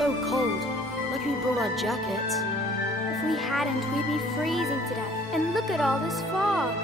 so cold. Lucky we brought our jackets. If we hadn't, we'd be freezing to death. And look at all this fog.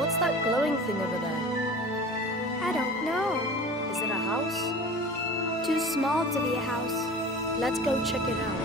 What's that glowing thing over there? I don't know. Is it a house? Too small to be a house. Let's go check it out.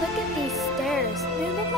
Look at these stairs. They look like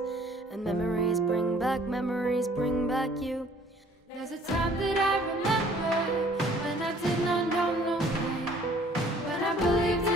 memories, and memories bring back memories, bring back you. There's a time that I remember when I did not know no pain, when I believed.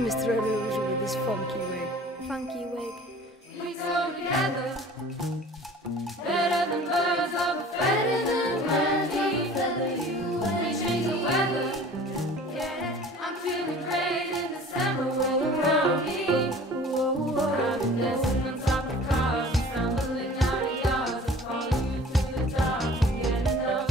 left Mr. Illusion with his funky wig. Funky wig. We go together, better than birds of a feather.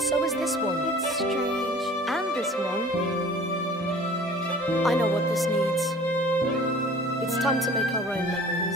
and so is this one. It's strange. And this one. I know what this needs. It's time to make our own memories.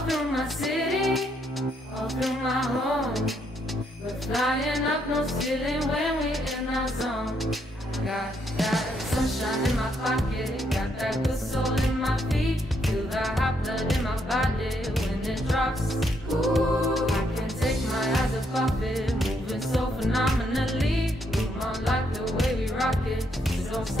This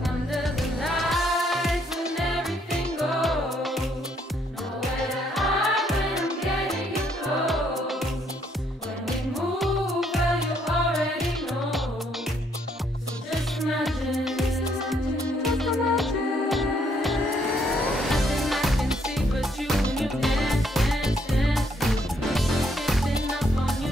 feeling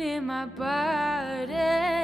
in my body.